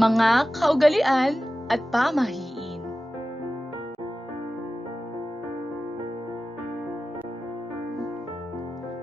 Mga kaugalian at pamahiin.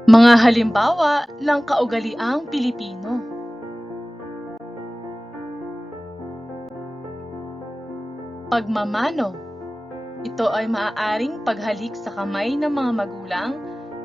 Mga halimbawa ng kaugaliang Pilipino. Pagmamano. Ito ay maaaring paghalik sa kamay ng mga magulang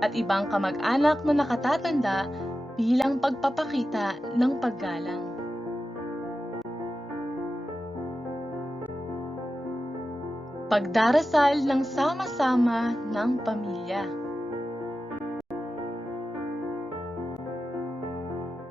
at ibang kamag-anak na nakatatanda bilang pagpapakita ng paggalang. Pagdarasal ng sama-sama ng pamilya.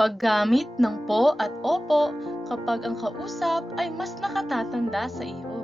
Paggamit ng po at opo kapag ang kausap ay mas nakatatanda sa iyo.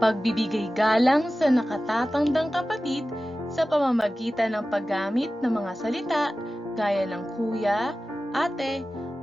Pagbibigay galang sa nakatatandang kapatid sa pamamagitan ng paggamit ng mga salita gaya ng kuya, ate,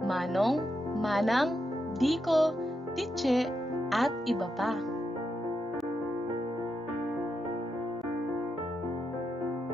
manong, manang, diko, titse, at iba pa.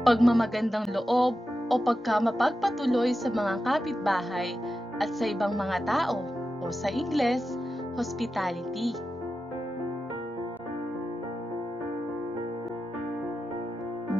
Pagmamagandang loob o pagkamapagpatuloy sa mga kapitbahay at sa ibang mga tao o sa Ingles, hospitality.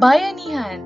Bayanihan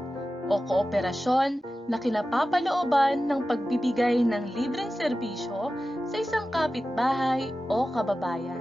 o kooperasyon na kinapapalooban ng pagbibigay ng libreng serbisyo sa isang kapitbahay o kababayan.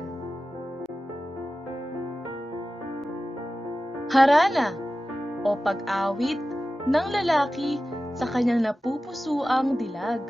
Harana o pag-awit ng lalaki sa kanyang napupusuang dilag.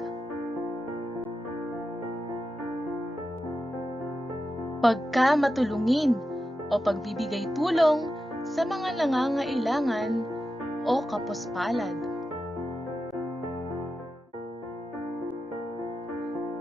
Pagkamatulungin o pagbibigay tulong sa mga nangangailangan o kapuspalad.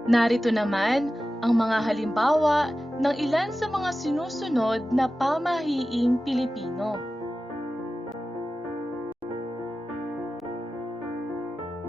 Narito naman ang mga halimbawa ng ilan sa mga sinusunod na pamahiing Pilipino.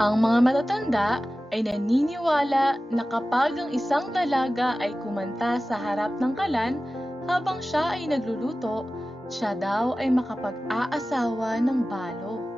Ang mga matatanda ay naniniwala na kapag ang isang dalaga ay kumanta sa harap ng kalan habang siya ay nagluluto, siya daw ay makapag-aasawa ng balo.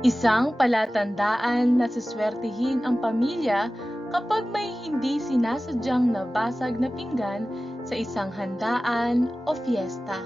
Isang palatandaan na siswertihin ang pamilya kapag may hindi sinasadyang nabasag na pinggan sa isang handaan o fiesta.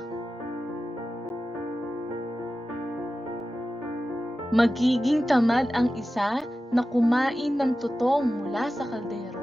Magiging tamad ang isa na kumain ng tutong mula sa kaldero.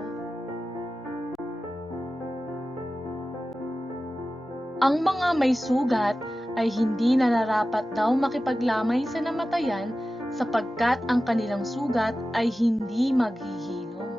Ang mga may sugat ay hindi nararapat daw makipaglamay sa namatayan sapagkat ang kanilang sugat ay hindi maghihilom.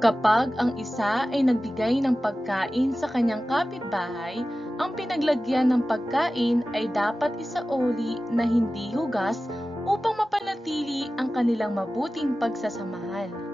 Kapag ang isa ay nagbigay ng pagkain sa kanyang kapitbahay, ang pinaglagyan ng pagkain ay dapat isaoli na hindi hugas upang mapanatili ang kanilang mabuting pagsasamahan.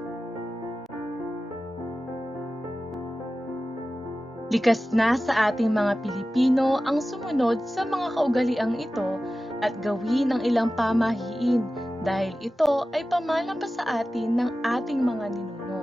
Likas na sa ating mga Pilipino ang sumunod sa mga kaugaliang ito at gawin ang ilang pamahiin dahil ito ay pamana pa sa atin ng ating mga ninuno.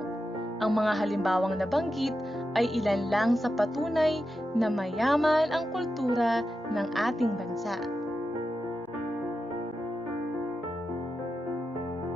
Ang mga halimbawang nabanggit ay ilan lang sa patunay na mayaman ang kultura ng ating bansa.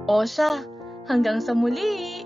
O siya, hanggang sa muli!